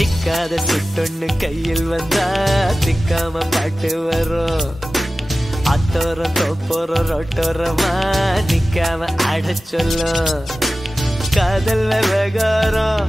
சிக்காத சுட்டொன்னு கையில் வந்தா சிக்காம பாட்டு வரும். அத்தோரம் தோப்போரம் ரோட்டோரமா நிக்காம அட சொல்லும். காதல் விவகாரம்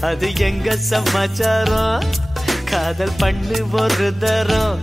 அது எங்க சமாச்சாரம்? காதல் பண்ணு ஒரு தரம்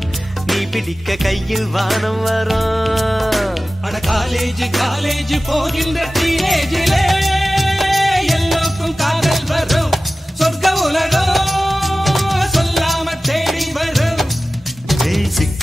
நீ பிடிக்க கையில் வானம் வரும். அட காலேஜ் காலேஜ் போகின்ற டீனேஜிலே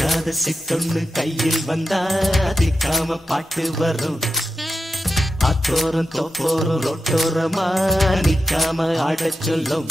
ஏய், சிக்காத சிக்கொன்னு கையில் வந்தா அதிக்காம பாட்டு வரும். அத்தோரம் தோப்போரம் ரோட்டோரமா நிக்காம ஆடச் சொல்லும்.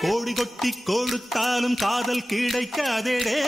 கோடி கொட்டி கொடுத்தாலும் காதல் கிடைக்காதேடே.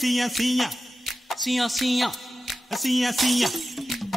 சியா சியா. சியா சியா. சியா சியா.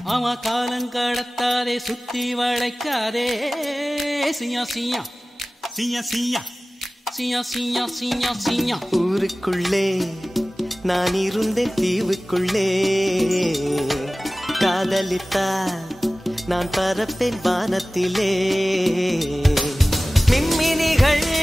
ஆமா காலம் கடத்தாதே சுத்தி வளைக்காதே. சியா சியா. சியா சியா. சியா சியா சியா சியா. ஊருக்குள்ளே நான் இருந்தேன் தீவுக்குள்ளே. காதலித்தா நான் பறப்பேன் வானத்திலே. மின்மினிகள்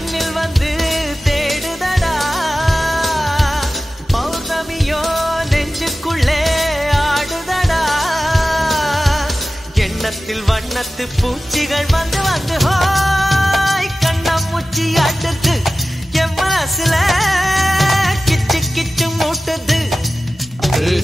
கண்ணில் வந்து தேடுதடா. பௌர்ணமியோ நெஞ்சுக்குள்ளே ஆடுதடா. எண்ணத்தில் வண்ணத்து பூச்சிகள் வந்து வந்து ஹாய் கண்ணாமூச்சி ஆட்டுது என் மனசுல கிச்சு கிச்சு மூட்டுது.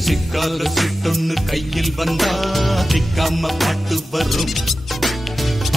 சிக்கால சிட்டொன்னு கையில் வந்தா திக்காம பாட்டு வரும்.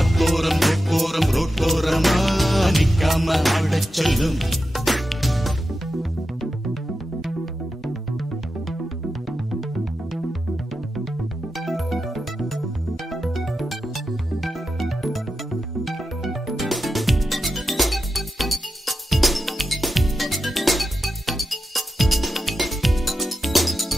அத்தோரம் ரோட்டோரமா? அம்மா ஓடச் சொல்லும்.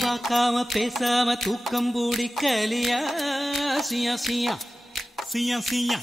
பார்க்காம பேசாம தூக்கம் பிடிக்கலியா சியா சியா. சியா சியா.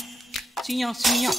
சியா சியா.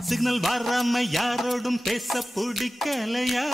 சிக்னல் வராம யாரோடும் பேச பிடிக்கலையா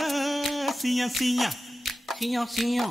சியா சியா. சியா சியா.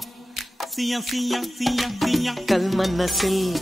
சியா சியா சியா சியா. கல் மனசில்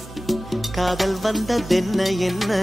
காதல் வந்ததென்ன என்ன?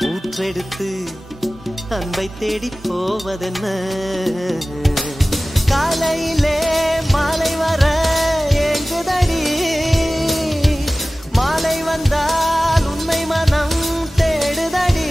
ஊற்றெடுத்து அன்பை தேடி போவதென்ன? காலையிலே மாலை வர ஏங்குதடி. மாலை வந்தால் உண்மை மனம் தேடுதடி.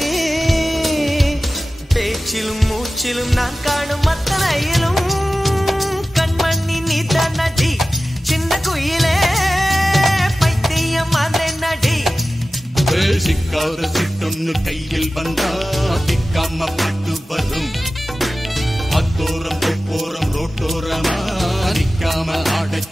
பேச்சிலும் மூச்சிலும் நான் காணும் அத்தனையிலும் கண்மணி நீ நடி சின்ன குயிலே பைத்தியம் நடி. சிக்காத சிட்டொன்னு கையில்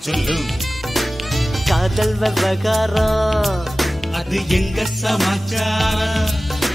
சொல்லும் காதல் விவகாரம் அது எங்க சமாச்சாரம்?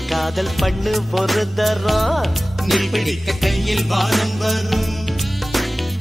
காதல் பண்ணு ஒரு தரம் நீ பிடிக்க கையில் வானம் வரும்.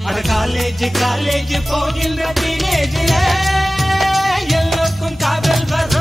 அட காலேஜ் காலேஜ் போகின்ற டீனேஜில எல்லோருக்கும் காதல் வரும்.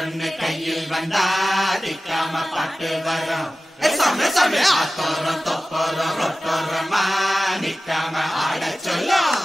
துண்ணு கையில் வந்தாதிக்காம பாட்டு வரும். சம சம ஆத்தோரம் தொப்போரம் ரொட்டோரமா நிக்காம ஆட சொல்லும்.